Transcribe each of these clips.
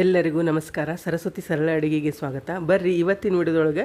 ಎಲ್ಲರಿಗೂ ನಮಸ್ಕಾರ. ಸರಸ್ವತಿ ಸರಳ ಅಡುಗೆಗೆ ಸ್ವಾಗತ. ಬರ್ರಿ, ಇವತ್ತಿನ ವಿಡಿಯೋದೊಳಗೆ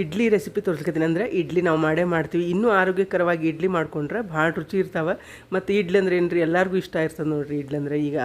ಇಡ್ಲಿ ರೆಸಿಪಿ ತೋರಿಸ್ಕತ್ತೀನಿ ಅಂದರೆ ಇಡ್ಲಿ ನಾವು ಮಾಡೇ ಮಾಡ್ತೀವಿ. ಇನ್ನೂ ಆರೋಗ್ಯಕರವಾಗಿ ಇಡ್ಲಿ ಮಾಡ್ಕೊಂಡ್ರೆ ಭಾಳ ರುಚಿ ಇರ್ತಾವೆ. ಮತ್ತು ಇಡ್ಲಿ ಅಂದ್ರೆ ಏನು ರೀ ಎಲ್ಲರಿಗೂ ಇಷ್ಟ ಇರ್ತದೆ ನೋಡ್ರಿ ಇಡ್ಲಿ ಅಂದರೆ. ಈಗ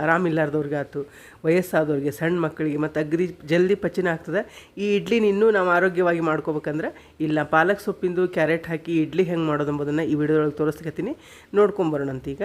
ಆತು, ವಯಸ್ಸಾದವ್ರಿಗೆ, ಸಣ್ಣ ಮಕ್ಕಳಿಗೆ, ಮತ್ತು ಅಗ್ರಿ ಜಲ್ದಿ ಪಚನ ಆಗ್ತದೆ. ಈ ಇಡ್ಲಿನ ಇನ್ನೂ ನಾವು ಆರೋಗ್ಯವಾಗಿ ಮಾಡ್ಕೋಬೇಕಂದ್ರೆ, ಇಲ್ಲ ಪಾಲಕ್ ಸೊಪ್ಪಿಂದು ಕ್ಯಾರೆಟ್ ಹಾಕಿ ಇಡ್ಲಿ ಹೆಂಗೆ ಮಾಡೋದು ಅಂಬೋದನ್ನು ಈ ವಿಡಿಯೋದೊಳಗೆ ತೋರಿಸ್ಕತ್ತೀನಿ ನೋಡ್ಕೊಂಬರೋಣಂತ ಈಗ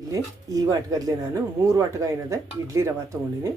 ಇಲ್ಲಿ ಈ ವಾಟ್ಗದ್ಲೆ ನಾನು ಮೂರು ವಾಟ್ಗ ಏನದ? ಇಡ್ಲಿ ರವೆ ತೊಗೊಂಡಿನಿ.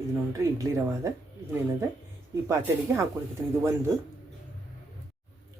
ಇದು ನೋಡ್ರಿ, ಇಡ್ಲಿ ರವೆ ಅದ ಇದನ್ನೇನದ ಈ ಪಾತ್ರೆಗೆ ಹಾಕೊಳ್ತೀನಿ ಇದು ಒಂದು.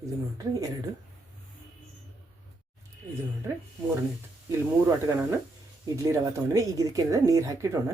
ಇದು ನೋಡ್ರಿ, ಎರಡು. ಇದು ನೋಡ್ರಿ, ಮೂರನೇದು. ಇಲ್ಲಿ ಮೂರು ವಾಟ್ಗ ನಾನು ಇಡ್ಲಿ ರವೆ ತೊಗೊಂಡಿನಿ. ಈಗ ಇದಕ್ಕೇನದ ನೀರು ಹಾಕಿಡೋಣ.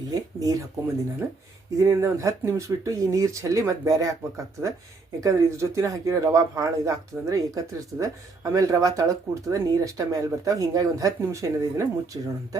ಇಲ್ಲಿ ನೀರು ಹಾಕ್ಕೊಂಬಂದಿ ನಾನು. ಇದರಿಂದ ಒಂದು ಹತ್ತು ನಿಮಿಷ ಬಿಟ್ಟು ಈ ನೀರು ಚೆಲ್ಲಿ ಮತ್ತು ಬೇರೆ ಹಾಕ್ಬೇಕಾಗ್ತದೆ. ಯಾಕಂದ್ರೆ ಇದ್ರ ಜೊತೆನ ಹಾಕಿರೋ ರವಾ ಭಾಳ ಇದಾಗ್ತದೆ ಅಂದರೆ ಏಕತ್ರ ಇರ್ತದೆ ಆಮೇಲೆ ರವಾ ತಳಕ್ಕೆ ಕೂಡ್ತದೆ, ನೀರು ಮೇಲೆ ಬರ್ತಾವೆ. ಹೀಗಾಗಿ ಒಂದು ಹತ್ತು ನಿಮಿಷ ಏನಿದೆ ಇದನ್ನು ಮುಚ್ಚಿಡೋಣ ಅಂತ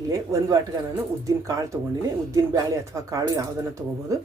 ಇಲ್ಲಿ ಒಂದು ವಾಟ್ಗ ನಾನು ಉದ್ದಿನ ಕಾಳು ತೊಗೊಂಡಿನಿ. ಉದ್ದಿನ ಬ್ಯಾಳೆ ಅಥವಾ ಕಾಳು ಯಾವುದನ್ನು ತೊಗೋಬೋದು.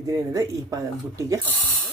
ಇದನ್ನೇನಿದೆ ಈ ಪಾ ಬುಟ್ಟಿಗೆ ಹಾಕ್ಕೊಂಡು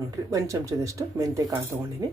ನೋಡ್ರಿ, ಒಂದು ಚಮಚದಷ್ಟು ಮೆಂತೆ ಕಾಳು ತೊಗೊಂಡಿನಿ.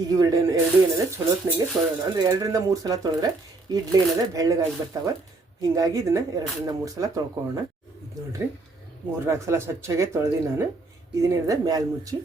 ಈಗ ಇವೆರಡು ಎರಡು ಏನಿದೆ? ಚಲೋತ್ನಾಗೆ ತೊಳೆಯೋಣ ಅಂದರೆ ಎರಡರಿಂದ ಮೂರು ಸಲ ತೊಳೆದ್ರೆ ಇಡ್ಲಿ ಏನಿದೆ ಬೆಳ್ಳಗಾಗಿ ಬರ್ತಾವೆ. ಹೀಗಾಗಿ ಇದನ್ನು ಎರಡರಿಂದ ಮೂರು ಸಲ ತೊಳ್ಕೊಳ್ಳೋಣ. ಇದು ನೋಡಿರಿ ಮೂರು ನಾಲ್ಕು ಸಲ ಸ್ವಚ್ಛಗೆ ತೊಳೆದಿ ನಾನು. ಇದನ್ನೇನಿದೆ ಮ್ಯಾಲೆ ಮುಚ್ಚಿ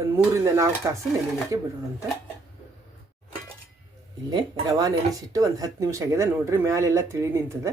ಒಂದು ಮೂರಿಂದ ನಾಲ್ಕು ತಾಸು ನೆನೆಲಿಕ್ಕೆ ಬಿಡೋಣ ಅಂತ. ಇಲ್ಲೇ ರವಾ ನೆನೆಸಿಟ್ಟು ಒಂದು ಹತ್ತು ನಿಮಿಷ ಆಗಿದೆ. ನೋಡಿರಿ, ಮ್ಯಾಲೆಲ್ಲ ತಿಳಿ ನಿಂತದ.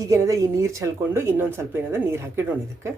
ಈಗೇನಿದೆ ಈ ನೀರು ಚೆಲ್ಕೊಂಡು ಇನ್ನೊಂದು ಸ್ವಲ್ಪ ಏನಿದೆ? ನೀರು ಹಾಕಿಡೋಣ ಇದಕ್ಕೆ.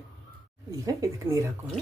ಈಗ ಇದಕ್ಕೆ ನೀರು ಹಾಕೋಣ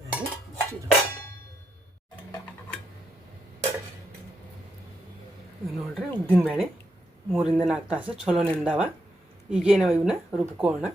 ಮ್ಯಾಲೆ ಮುಚ್ಚಿಡೋಣ. ಈಗ ನೋಡ್ರಿ, ಉದ್ದಿನ ಬೇಳೆ, ಮೂರಿಂದ ನಾಲ್ಕು ತಾಸು ಚಲೋ ನೆಂದಾವ. ಈಗೇನವ ಇವನ್ನ ರುಬ್ಕೋಣ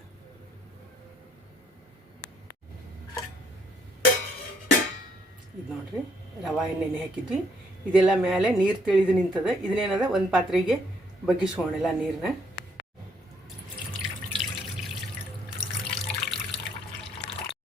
ಇದು ನೋಡ್ರಿ, ರವೆ ಎಣ್ಣೆ ಹಾಕಿದ್ವಿ. ಇದೆಲ್ಲ ಮೇಲೆ ನೀರು ತಿಳಿದು ನಿಂತದ. ಇದನ್ನೇನದ, ಒಂದು ಪಾತ್ರೆಗೆ ಬಗ್ಗಿಸ್ಕೋಣೆಲ್ಲ ನೀರನ್ನ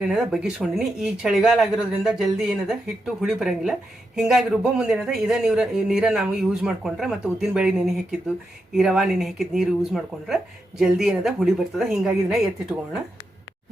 ಏನದ, ಬಗ್ಗಿಸ್ಕೊಂಡಿನಿ. ಈ ಚಳಿಗಾಲ ಆಗಿರೋದ್ರಿಂದ ಜಲ್ದಿ ಏನದ, ಹಿಟ್ಟು ಹುಳಿ ಬರಂಗಿಲ್ಲ. ಹಿಂಗಾಗಿ ರುಬ್ಬೋ ಮುಂದೆ ಏನದ, ಇದೇ ನೀರ ನೀರನ್ನು ನಾವು ಯೂಸ್ ಮಾಡ್ಕೊಂಡ್ರೆ ಮತ್ತು ಉದ್ದಿನ ಬೇಳೆ ನೆನೆ ಹಾಕಿದ್ದು, ಈ ರವಾ ನೆನೆ ಹಾಕಿದ್ದು ನೀರು ಯೂಸ್ ಮಾಡ್ಕೊಂಡ್ರೆ ಜಲ್ದಿ ಏನದ, ಹುಳಿ ಬರ್ತದೆ. ಹಿಂಗಾಗಿ ಇದನ್ನ ಎತ್ತಿಟ್ಕೊಳ್ಳೋಣ.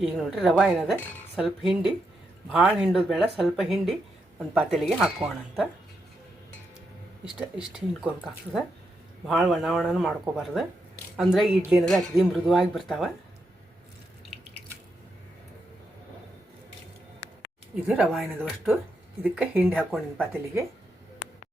ಈಗ ನೋಡ್ರಿ, ರವಾ ಏನದ, ಸ್ವಲ್ಪ ಹಿಂಡಿ, ಭಾಳ ಹಿಂಡೋದು ಬೇಡ ಸ್ವಲ್ಪ ಹಿಂಡಿ, ಒಂದು ಪಾತೆಲಿಗೆ ಹಾಕೋಣ ಅಂತ. ಇಷ್ಟ, ಇಷ್ಟು ಹಿಂಡ್ಕೊಬೇಕಾಗ್ತದೆ ಭಾಳ ಒಣ ಒಣನೂ ಮಾಡ್ಕೋಬಾರ್ದು. ಅಂದರೆ ಇಡ್ಲಿ ಏನದ, ಅಗದಿ ಮೃದುವಾಗಿ ಬರ್ತಾವೆ. ಇದು ರವಾ ಇದಕ್ಕೆ ಹಿಂಡಿ ಹಾಕೊಂಡಿನ ಪಾತಲಿಗೆ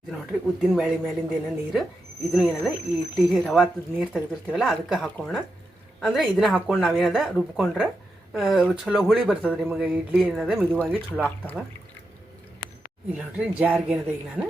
ಇದು ನೋಡ್ರಿ, ಉದ್ದಿನ ಬೇಳೆ ಮೇಲಿಂದ ಏನೋ ನೀರು, ಇದನ್ನು ಏನದ, ಈ ಇಡ್ಲಿ ರವಾ ನೀರು ತೆಗೆದಿರ್ತೀವಲ್ಲ, ಅದಕ್ಕೆ ಹಾಕೋಣ. ಅಂದರೆ ಇದನ್ನ ಹಾಕ್ಕೊಂಡು ನಾವೇನದ, ರುಬ್ಕೊಂಡ್ರೆ ಚಲೋ ಹುಳಿ ಬರ್ತದೆ ನಿಮಗೆ, ಇಡ್ಲಿ ಏನದ, ಮಿದುವಾಗಿ ಚಲೋ ಆಗ್ತಾವೆ. ಇಲ್ಲಿ ನೋಡ್ರಿ, ಜಾರ್ಗೆ ಏನದ ಈಗ ನಾನು.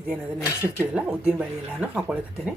ಇದೇನದ ನೆನೆಸಿರ್ತೀವಲ್ಲ, ಉದ್ದಿನ ಬೇಳೆ ಎಲ್ಲಾನು ಹಾಕೊಳಕತ್ತೇನೆ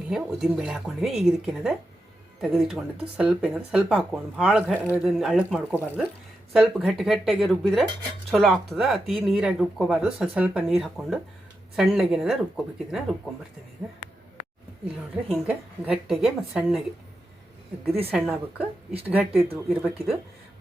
ಇಲ್ಲಿ ಉದ್ದಿನ ಬೇಳೆ ಹಾಕ್ಕೊಂಡಿನಿ ಈಗ ಇದಕ್ಕೇನದ ತೆಗೆದಿಟ್ಕೊಂಡಿದ್ದು, ಸ್ವಲ್ಪ ಏನದ, ಸ್ವಲ್ಪ ಹಾಕ್ಕೊಂಡು ಭಾಳ ಘ, ಇದನ್ನು ಅಳ್ಳಕ್ಕೆ ಮಾಡ್ಕೋಬಾರ್ದು. ಸ್ವಲ್ಪ ಗಟ್ಟಿ ಗಟ್ಟಿಗೆ ರುಬ್ಬಿದ್ರೆ ಚಲೋ ಆಗ್ತದೆ. ಅತಿ ನೀರಾಗಿ ರುಬ್ಕೋಬಾರ್ದು. ಸ್ವಲ್ಪ ಸ್ವಲ್ಪ ನೀರು ಹಾಕ್ಕೊಂಡು ಸಣ್ಣಗೆ ಏನದ ರುಬ್ಕೋಬೇಕು. ಇದನ್ನ ರುಬ್ಕೊಂಬರ್ತೀನಿ ಈಗ. ಇಲ್ಲಿ ನೋಡ್ರಿ ಹಿಂಗೆ ಗಟ್ಟಿಗೆ ಮತ್ತು ಸಣ್ಣಗೆ. ಅಗದಿ ಸಣ್ಣ ಆಗ್ಬೇಕು. ಇಷ್ಟು ಗಟ್ಟಿ ಇದ್ರು ಇರಬೇಕಿದು.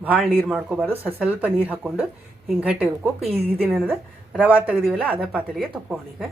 ಭಾಳ ನೀರು ಮಾಡ್ಕೋಬಾರ್ದು. ಸ್ವಲ್ಪ ಸ್ವಲ್ಪ ನೀರು ಹಾಕ್ಕೊಂಡು ಹಿಂಗೆ ಗಟ್ಟಿ ರುಬ್ಕೋಕೆ ಇದೇನೇನದ ರವಾ ತೆಗ್ದಿವಲ್ಲ ಅದ ಪಾತ್ರೆಗೆ ಈಗ.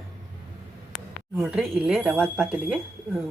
ನೋಡ್ರಿ ಇಲ್ಲೇ ರವಾದ ಪಾತ್ರೆಗೆ,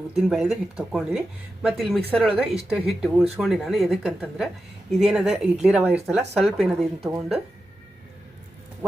ಉದ್ದಿನ ಬೇಳೆದು ಹಿಟ್ಟು ತೊಗೊಂಡಿನಿ ಮತ್ತು ಇಲ್ಲಿ ಮಿಕ್ಸರ್ ಒಳಗೆ ಇಷ್ಟು ಹಿಟ್ಟು ಉಳಿಸ್ಕೊಂಡು ನಾನು. ಎದಕ್ಕಂತಂದ್ರೆ ಇದೇನದ ಇಡ್ಲಿ ರವೆ ಇರ್ತಲ್ಲ, ಸ್ವಲ್ಪ ಏನದ ಇದನ್ನ ತೊಗೊಂಡು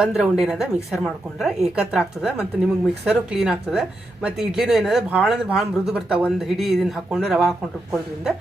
ಒಂದು ರೌಂಡ್ ಏನದ ಮಿಕ್ಸರ್ ಮಾಡ್ಕೊಂಡ್ರೆ ಏಕತ್ರ ಆಗ್ತದೆ ಮತ್ತು ನಿಮಗೆ ಮಿಕ್ಸರು ಕ್ಲೀನ್ ಆಗ್ತದೆ. ಮತ್ತು ಇಡ್ಲಿನೂ ಏನದ ಭಾಳ ಅಂದ್ರೆ ಭಾಳ ಮೃದು ಬರ್ತಾವೆ ಒಂದು ಹಿಡಿ ಇದನ್ನು ಹಾಕ್ಕೊಂಡು ರವೆ ಹಾಕೊಂಡು ರುಬ್ಕೊಳ್ಳೋದ್ರಿಂದ.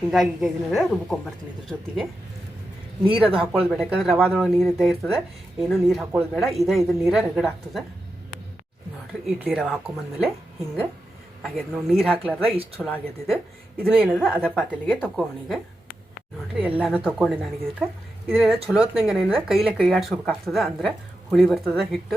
ಹಿಂಗಾಗಿ ಈಗ ಇದನ್ನ ರುಬ್ಕೊಂಬರ್ತೀನಿ ಇದ್ರ ಜೊತೆಗೆ. ನೀರು ಅದು ಹಾಕ್ಕೊಳ್ಳೋದು ಬೇಡ, ಯಾಕಂದ್ರೆ ರವಾದೊಳಗೆ ನೀರು ಇದ್ದೇ ಇರ್ತದೆ. ಏನೂ ನೀರು ಹಾಕ್ಕೊಳ್ಳೋದು ಬೇಡ, ಇದೇ ಇದು ನೀರೇ ರಗಡಾಗ್ತದೆ ನೋಡ್ರಿ, ಇಡ್ಲಿ ರವೆ ಹಾಕೊಂಬಂದ್ಮೇಲೆ ಹಿಂಗೆ ಆಗ್ಯದ. ನೋಡಿ, ನೀರು ಹಾಕ್ಲಾರ್ದ ಇಷ್ಟು ಚಲೋ ಆಗ್ಯದ ಇದು. ಇದನ್ನ ಏನದ ಅದ ಪಾತ್ರೆಲಿಗೆ ತಗೋಣೀಗ ನೋಡ್ರಿ ಎಲ್ಲಾನು ತಗೊಂಡೆ ನನಗೆ ಇದಕ್ಕೆ ಇದನ್ನೇನ ಚಲೋತ್ನಂಗೆ ಏನದ ಕೈಲೇ ಕೈ ಆಡ್ಸ್ಕೋಬೇಕಾಗ್ತದೆ ಅಂದ್ರೆ ಹುಳಿ ಬರ್ತದೆ ಹಿಟ್ಟು.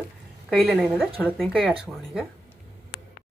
ಕೈಲೇ ಏನದ ಚಲೋತ್ನಂಗೆ ಕೈ ಆಡ್ಸ್ಕೊಂಡೀಗ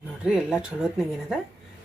ನೋಡ್ರಿ, ಎಲ್ಲ ಚಲೋತ್ನಂಗೆ ಏನದ?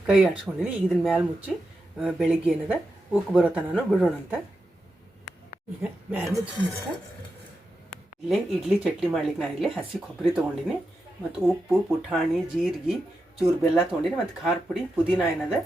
ಕೈ ಆಡ್ಸ್ಕೊಂಡಿನಿ ಈಗ ಇದನ್ನ ಮ್ಯಾಲೆ ಮುಚ್ಚಿ ಬೆಳಿಗ್ಗೆ ಏನದ? ಉಕ್ಕು ಬರೋ ಬಿಡೋಣ ಬಿಡೋಣಂತ ಈಗ ಮ್ಯಾಲೆ ಮುಚ್ಚಿಬಿಡ್ತಾ ಇಲ್ಲೇ ಇಡ್ಲಿ ಚಟ್ನಿ ಮಾಡ್ಲಿಕ್ಕೆ ನಾನು ಇಲ್ಲಿ ಹಸಿ ಕೊಬ್ಬರಿ ತೊಗೊಂಡಿನಿ. ಮತ್ತು ಉಪ್ಪು, ಪುಟಾಣಿ, ಜೀರಿಗೆ, ಚೂರು ಬೆಲ್ಲ ತೊಗೊಂಡಿನಿ. ಮತ್ತು ಖಾರ ಪುಡಿ, ಪುದೀನ ಏನದ?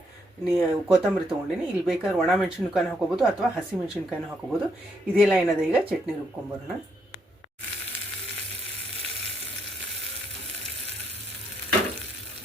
ನೀ ಕೊತ್ತಂಬರಿ ತೊಗೊಂಡಿನಿ. ಇಲ್ಲಿ ಬೇಕಾದ್ರೆ ಒಣ ಮೆಣಸಿನ್ಕಾಯಿನ ಹಾಕೋಬೋದು ಅಥವಾ ಹಸಿ ಮೆಣಸಿನ್ಕಾಯಿನ ಹಾಕೋಬೋದು ಇದೆಲ್ಲ ಏನದ ಈಗ ಚಟ್ನಿ ರುಬ್ಕೊಂಬರೋಣ.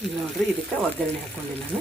ಇಲ್ಲಿ ನೋಡ್ರಿ, ಇದಕ್ಕೆ ಒಗ್ಗರಣೆ ಹಾಕ್ಕೊಂಡೆ ನಾನು.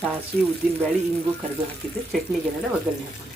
ಸಾಸಿ ಉದ್ದಿನ ಬ್ಯಾಳಿ, ಇಂಗು, ಕರಿಬೇವು ಹಾಕಿದ್ದೆ. ಚಟ್ನಿಗೆ ಏನಾದ್ರೆ ಒಗ್ಗರಣೆ ಹಾಕ್ಕೊಂಡೆ.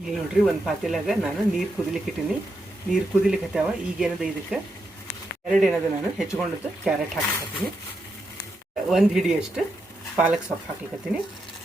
ಇಲ್ಲಿ ನೋಡ್ರಿ, ಒಂದು ಪಾತ್ರೆಲಾಗ ನಾನು ನೀರು ಕುದಿಲಿಕ್ಕೆ ಇಟ್ಟೀನಿ. ನೀರು ಕುದಿಲಿಕ್ಕೆ ಹತ್ತಾವ ಈಗ ಏನದ ಇದಕ್ಕೆ? ಎರಡು ಏನದ ನಾನು ಹೆಚ್ಕೊಂಡಿದ್ದು ಕ್ಯಾರೆಟ್ ಹಾಕಿ ಒಂದು ಹಿಡಿಯಷ್ಟು. ಪಾಲಕ್ ಸೊಪ್ಪು ಹಾಕ್ಲಿಕ್ಕತ್ತೀನಿ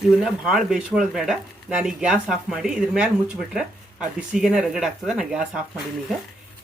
ಇವನ್ನ ಭಾಳ ಬೇಯಿಸ್ಕೊಳ್ಳೋದು ಬೇಡ. ನಾನು ಈಗ ಗ್ಯಾಸ್ ಆಫ್ ಮಾಡಿ ಇದ್ರ ಮೇಲೆ ಮುಚ್ಚಿಬಿಟ್ರೆ ಆ ಬಿಸಿಗೆನೇ ರಗಡಾಗ್ತದೆ ನಾನು ಗ್ಯಾಸ್ ಆಫ್ ಮಾಡೀನಿ ಈಗ.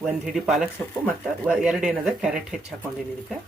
ಒಂದು ಹಿಡಿ ಪಾಲಕ್ ಸೊಪ್ಪು ಮತ್ತು ಎರಡು ಏನದ ಕ್ಯಾರೆಟ್ ಹೆಚ್ಚು ಹಾಕ್ಕೊಂಡೀನಿ ಇದಕ್ಕೆ.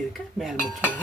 ಇದಕ್ಕೆ ಮೇಲೆ ಮುಚ್ಚೋಣ.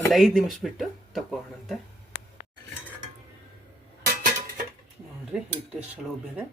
ಒಂದು ಐದು ನಿಮಿಷ ಬಿಟ್ಟು ತಗೋಣಂತೆ ನೋಡ್ರಿ ಹಿಟ್ಟು ಚಲೋ ಬೇರೆ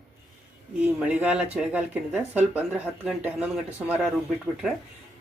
ಈ ಮಳೆಗಾಲ ಚಳಿಗಾಲಕ್ಕೇನಿದೆ ಸ್ವಲ್ಪ ಅಂದ್ರೆ ಹತ್ತು ಗಂಟೆ, ಹನ್ನೊಂದು ಗಂಟೆ ಸುಮಾರು ರುಬ್ಬಿಟ್ಬಿಟ್ರೆ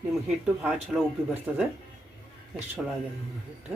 ನಿಮ್ಗೆ ಹಿಟ್ಟು ಭಾಳ ಚಲೋ ಉಬ್ಬಿ ಬರ್ತದೆ. ಎಷ್ಟು ಚಲೋ ಹಿಟ್ಟು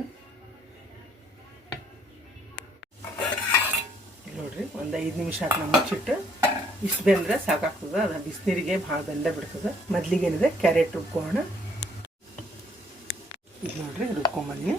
ನೋಡ್ರಿ, ಒಂದು ಐದು ನಿಮಿಷ ಹಾಕಿ ನಾವು ಮುಚ್ಚಿಟ್ಟು ಇಷ್ಟು ಬೆಂದ್ರೆ ಸಾಕಾಗ್ತದೆ, ಅದು ಬಿಸಿನೀರಿಗೆ ಭಾಳ ಬೆಂದ ಬಿಡ್ತದೆ. ಮೊದಲಿಗೆ ಏನಿದೆ? ಕ್ಯಾರೆಟ್ ರುಬ್ಕೋಣ ಇದು ನೋಡ್ರಿ, ರುಬ್ಕೊಂಬನ್ನಿ.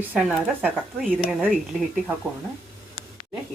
ಇಷ್ಟು ಸಣ್ಣ ಆದ್ರೆ ಸಾಕಾಗ್ತದೆ. ಇದನ್ನೇನಾದ್ರೆ ಇಡ್ಲಿ ಹಿಟ್ಟಿಗೆ ಹಾಕೋಣ.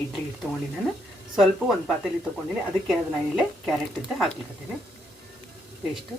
ಇಡ್ಲಿ ಹಿಟ್ಟು ತೊಗೊಂಡು ನಾನು. ಸ್ವಲ್ಪ ಒಂದು ಪಾತ್ರೆಲಿ ತೊಗೊಂಡಿನಿ. ಅದಕ್ಕೆ ಏನಾದ್ರು ನಾನು ಇಲ್ಲೇ ಕ್ಯಾರೆಟ್ ಅಂತ ಹಾಕ್ಲಿಕ್ಕತ್ತೀನಿ ಪೇಸ್ಟು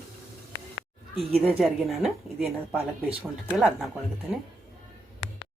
ಈಗ ಇದೇ ಜಾರಿಗೆ ನಾನು ಇದೇನಾದ್ರು ಪಾಲಕ್ ಬೇಯಿಸ್ಕೊಂಡಿರ್ತೀವಲ್ಲ ಅದನ್ನ ಹಾಕೊಳಕತ್ತೀನಿ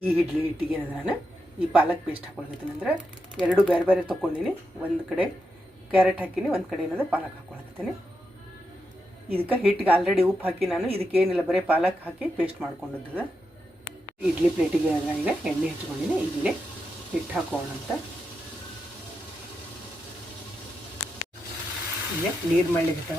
ಈ ಇಡ್ಲಿ ಹಿಟ್ಟಿಗೆ ನಾನು ಈ ಪಾಲಕ್ ಪೇಸ್ಟ್ ಹಾಕೊಳಕತ್ತೀನಿ ಅಂದರೆ ಎರಡು ಬೇರೆ ಬೇರೆ ತೊಗೊಂಡಿನಿ ಒಂದು ಕಡೆ ಕ್ಯಾರೆಟ್ ಹಾಕಿನಿ, ಒಂದು ಕಡೆ ಏನಾದ್ರು ಪಾಲಕ್ ಹಾಕೊಳಕತ್ತೀನಿ ಇದಕ್ಕೆ ಹಿಟ್ಟಿಗೆ ಆಲ್ರೆಡಿ ಉಪ್ಪು ಹಾಕಿ ನಾನು ಇದಕ್ಕೇನಿಲ್ಲ ಬರೀ ಪಾಲಕ್ ಹಾಕಿ ಪೇಸ್ಟ್ ಮಾಡ್ಕೊಂಡಿದ್ದದ ಇಡ್ಲಿ ಪ್ಲೇಟಿಗೆ ಈಗ ಎಣ್ಣೆ ಹಚ್ಕೊಂಡಿನಿ. ಇಡ್ಲಿ ಹಿಟ್ಟು ಹಾಕೋಣ ಅಂತ. ಈಗ ನೀರು ಮಾಡಲಿಕ್ಕೆ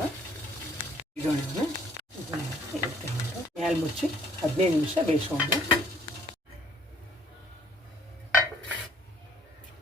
ಇಡೋಣ ಮ್ಯಾಲೆ ಮುಚ್ಚಿ ಹದಿನೈದು ನಿಮಿಷ ಬೇಯಿಸ್ಕೊಂಡು.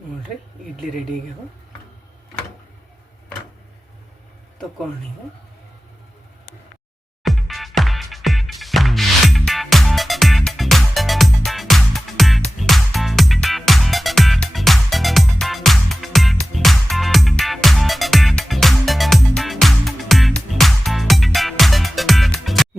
ನೋಡ್ರಿ ಇಡ್ಲಿ ರೆಡಿ ಆಗ್ಯಾವ ತಕೊಂಡು ಈಗ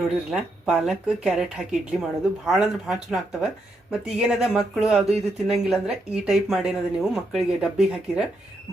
ನೋಡಿರಲ್ಲ ಪಾಲಕ್, ಕ್ಯಾರೆಟ್ ಹಾಕಿ ಇಡ್ಲಿ ಮಾಡೋದು ಭಾಳ ಅಂದ್ರೆ ಭಾಳ ಚಲೋ ಆಗ್ತವೆ. ಮತ್ತು ಈಗೇನದ ಮಕ್ಕಳು ಅದು ಇದು ತಿನ್ನಂಗಿಲ್ಲ ಅಂದ್ರೆ ಈ ಟೈಪ್ ಮಾಡೇನದ ನೀವು ಮಕ್ಕಳಿಗೆ ಡಬ್ಬಿಗೆ ಹಾಕಿರ.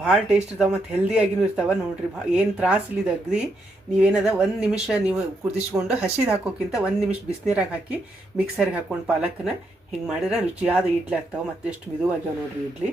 ಭಾಳ ಟೇಸ್ಟ್ ಇರ್ತಾವೆ ಮತ್ತು ಹೆಲ್ದಿಯಾಗಿನೂ ಇರ್ತಾವೆ ನೋಡ್ರಿ, ಭಾ ಏನು ತ್ರಾಸಿಲ್ಲಿದೆ ಅಗ್ದಿ. ನೀವೇನದ ಒಂದು ನಿಮಿಷ ನೀವು ಕುದಿಸ್ಕೊಂಡು ಹಸಿದು ಹಾಕೋಕ್ಕಿಂತ ಒಂದು ನಿಮಿಷ ಬಿಸಿನೀರಾಗ ಹಾಕಿ ಮಿಕ್ಸರ್ಗೆ ಹಾಕ್ಕೊಂಡು ಪಾಲಕ್ನ ಹಿಂಗೆ ಮಾಡಿದ್ರೆ ರುಚಿಯಾದ ಇಡ್ಲಿ ಆಗ್ತಾವೆ ಮತ್ತು ಎಷ್ಟು ಮಿದುವಾಗ್ಯಾವ ನೋಡ್ರಿ ಇಡ್ಲಿ.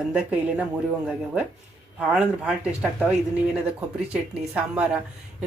ಒಂದ ಕೈಲಿನ ಮುರಿವಂಗಾಗ್ಯಾವ. ಭಾಳ ಅಂದ್ರೆ ಭಾಳ ಟೇಸ್ಟ್ ಆಗ್ತಾವೆ. ಇದು ನೀವೇನದ ಕೊಬ್ಬರಿ ಚಟ್ನಿ, ಸಾಂಬಾರ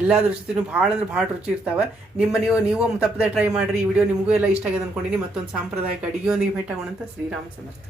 ಎಲ್ಲಾದ್ರೂ ಜೊತೆನೂ ಭಾಳ ಅಂದ್ರೆ ಭಾಳ ರುಚಿ ಇರ್ತಾವೆ. ನಿಮ್ಮ ನೀವು ನೀವು ತಪ್ಪದೆ ಟ್ರೈ ಮಾಡಿರಿ. ಈ ವಿಡಿಯೋ ನಿಮಗೂ ಎಲ್ಲ ಇಷ್ಟ ಆಗಿದೆ ಅಂದ್ಕೊಂಡಿನಿ ಮತ್ತೊಂದು ಸಾಂಪ್ರದಾಯಿಕ ಅಡುಗೆಯೊಂದಿಗೆ ಭೇಟಿ ಆಗೋಣ ಅಂತ ಶ್ರೀರಾಮ ಸಮರ್ಥ.